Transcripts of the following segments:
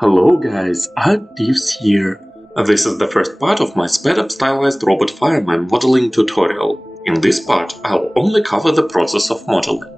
Hello guys, Art-Teeves here. Uh, this is the first part of my sped up stylized robot fireman modeling tutorial. In this part, I'll only cover the process of modeling.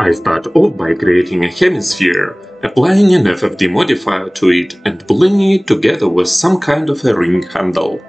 I start off by creating a hemisphere, applying an FFD modifier to it and blending it together with some kind of a ring handle.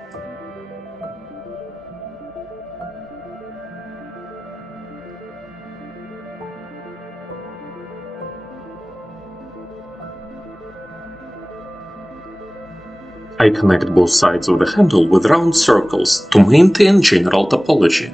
I connect both sides of the handle with round circles to maintain general topology.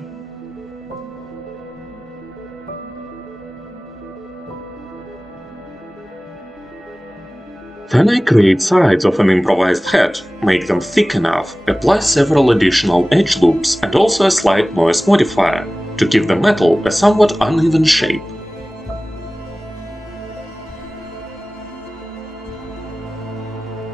Then I create sides of an improvised head, make them thick enough, apply several additional edge loops and also a slight noise modifier, to give the metal a somewhat uneven shape.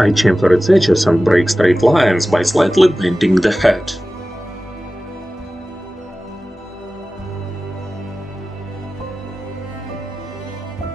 I chamfer its edges and break straight lines by slightly bending the head.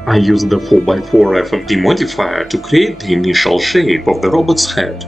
I use the 4x4 FFD modifier to create the initial shape of the robot's head.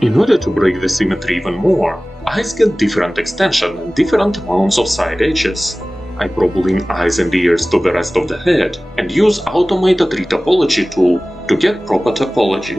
In order to break the symmetry even more, eyes get different extension and different amounts of side edges. I ProBoolean eyes and ears to the rest of the head and use automated retopology tool to get proper topology.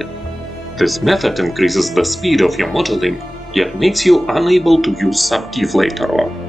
This method increases the speed of your modeling, yet makes you unable to use subdiv later on.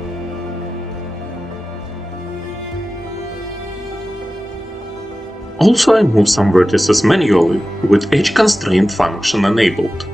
Also I move some vertices manually with edge constraint function enabled.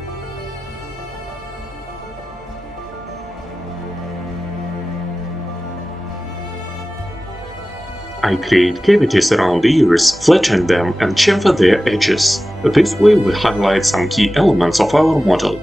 I create cavities around the ears, flatten them and chamfer their edges. This way we highlight some key elements of our model.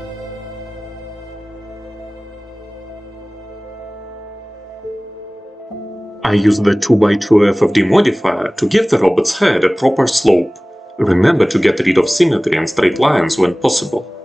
I use the 2x2 FFD modifier to give the robot's head a proper slope. Remember to get rid of symmetry and straight lines when possible.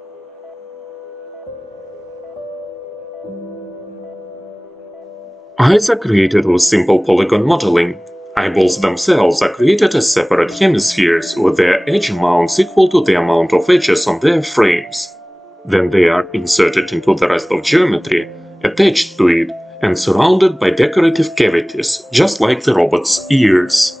Eyes are created with simple polygon modeling. Eyeballs themselves are created as separate hemispheres with their edge amounts equal to the amount of edges on their frames. Then they are inserted into the rest of geometry, attached to it, and surrounded by decorative cavities, just like the robot's ears.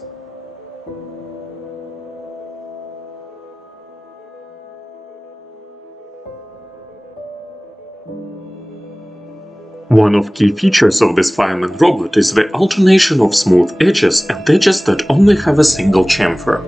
One of key features of this fireman robot is the alternation of smooth edges and edges that only have a single chamfer.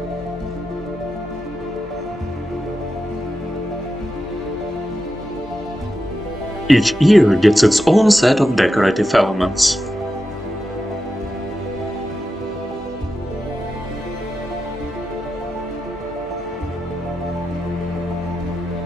Each ear gets its own set of decorative elements.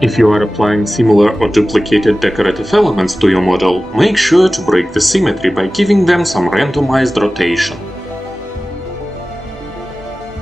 If you are applying similar or duplicated decorative elements to your model, make sure to break the symmetry by giving them some randomized rotation.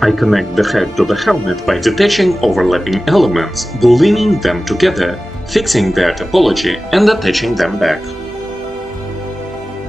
I connect the head to the helmet by detaching overlapping elements, gluing them together, fixing their topology and attaching them back.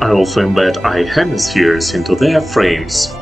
I also embed eye hemispheres into their frames.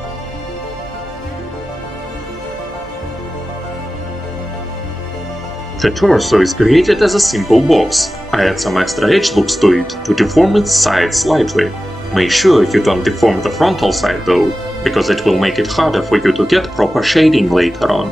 The torso is created as a simple box. I add some extra edge loops to it to deform its side slightly. Make sure you don't deform the frontal side though, because it will make it harder for you to get proper shading later on.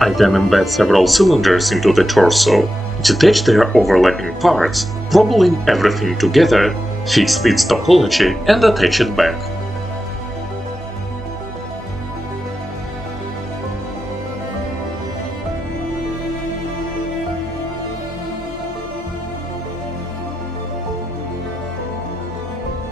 I then embed several cylinders into the torso, detach their overlapping parts, ProBooleaning everything together fix its topology and attach it back.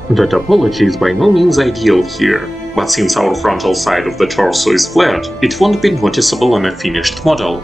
The topology is by no means ideal here, but since our frontal side of the torso is flat, it won't be noticeable on a finished model.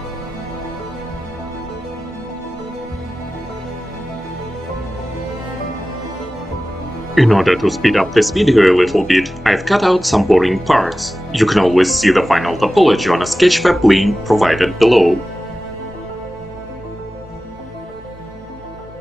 In order to speed up this video a little bit, I've cut out some boring parts. You can always see the final topology on a Sketchfab link provided below.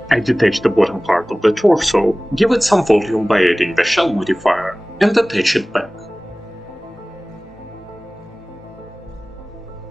I detach the bottom part of the torso, give it some volume by adding the shell modifier, and attach it back.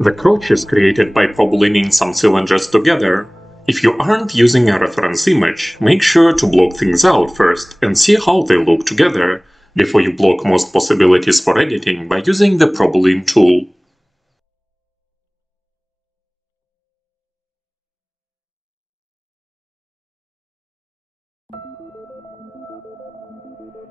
The crotch is created by ProBooleaning some cylinders together, if you aren't using a reference image, make sure to block things out first and see how they look together before you block most possibilities for editing by using the ProBoolean tool.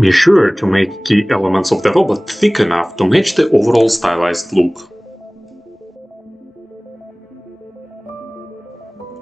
Be sure to make key elements of the robot thick enough to match the overall stylized look.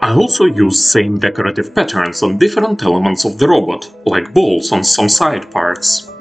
I also use same decorative patterns on different elements of the robot, like balls on some side parts.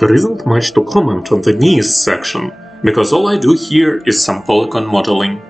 There isn't much to comment on the knees section, because all I do here is some polygon modeling.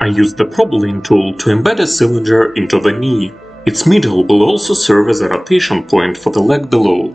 I use the ProBoolean tool to embed a cylinder into the knee, its middle will also serve as a rotation point for the leg below.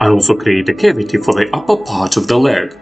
I also create a cavity for the upper part of the leg.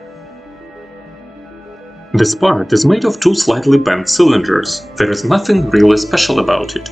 This part is made of two slightly bent cylinders, there is nothing really special about it.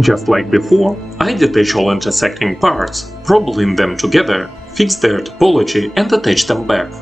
Just like before, I detach all intersecting parts, ProBoolean them together, fix their topology and attach them back.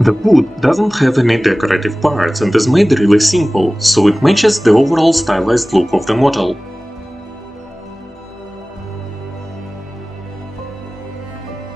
The boot doesn't have any decorative parts and is made really simple, so it matches the overall stylized look of the model.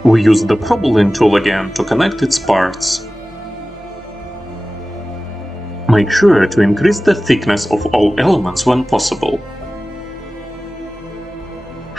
We use the ProBoolean tool again to connect its parts. Make sure to increase the thickness of all elements when possible.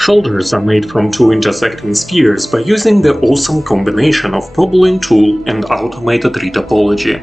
Shoulders are made from two intersecting spheres by using the awesome combination of ProBoolean tool and automated retopology.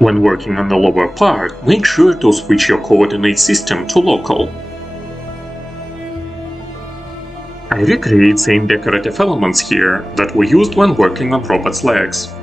When working on the lower part, make sure to switch your coordinate system to local. I recreate same decorative elements here that were used when working on robot's legs.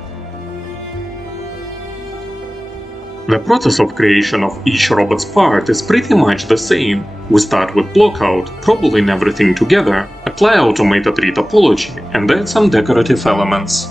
The process of creation of each robot's part is pretty much the same. We start with blockout, ProBoolean everything together, apply automated retopology, and add some decorative elements.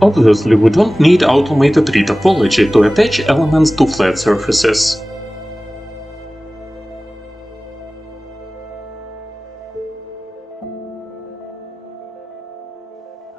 Obviously, we don't need automated retopology to attach elements to flat surfaces.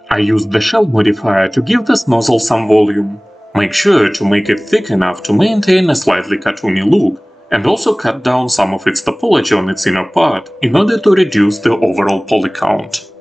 I used the shell modifier to give this nozzle some volume. Make sure to make it thick enough to maintain a slightly cartoony look, and also cut down some of its topology on its inner part in order to reduce the overall poly count.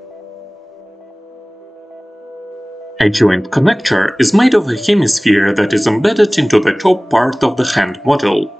A joint connector is made of a hemisphere that is embedded into the top part of the hand model.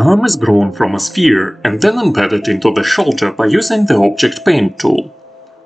Arm is grown from a sphere and then embedded into the shoulder by using the Object Paint tool.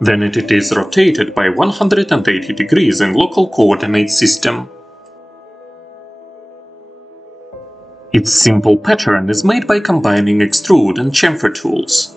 Then it is rotated by 180 degrees in local coordinate system. Its simple pattern is made by combining extrude and chamfer tools.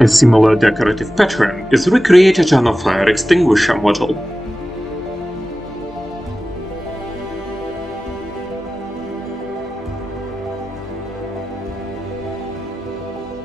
A similar decorative pattern is recreated on a fire extinguisher model.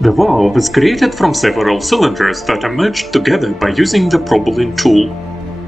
The valve is created from several cylinders that are merged together by using the ProBoolean tool.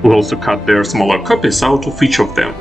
We also cut their smaller copies out of each of them.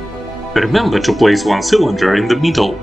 Remember to place one cylinder in the middle.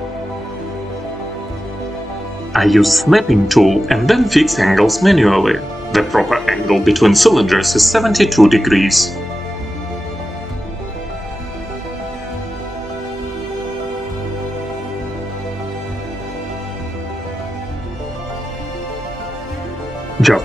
I use snapping tool and then fix angles manually. The proper angle between cylinders is 72 degrees.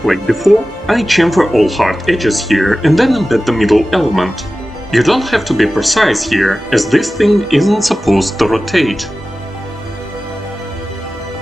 Like before, I chamfer all hard edges here and then embed the middle element. You don't have to be precise here, as this thing isn't supposed to rotate.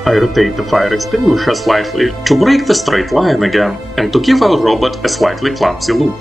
I rotate the fire extinguisher slightly to break the straight line again and to give our robot a slightly clumsy look.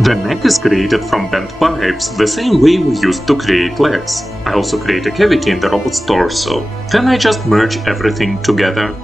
The neck is created from bent pipes, the same way we used to create legs. I also create a cavity in the robot's torso. Then I just merge everything together.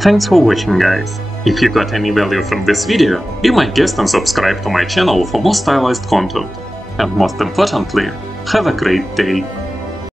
Thanks for watching guys. If you got any value from this video, be my guest and subscribe to my channel for more stylized content. And most importantly, have a great day.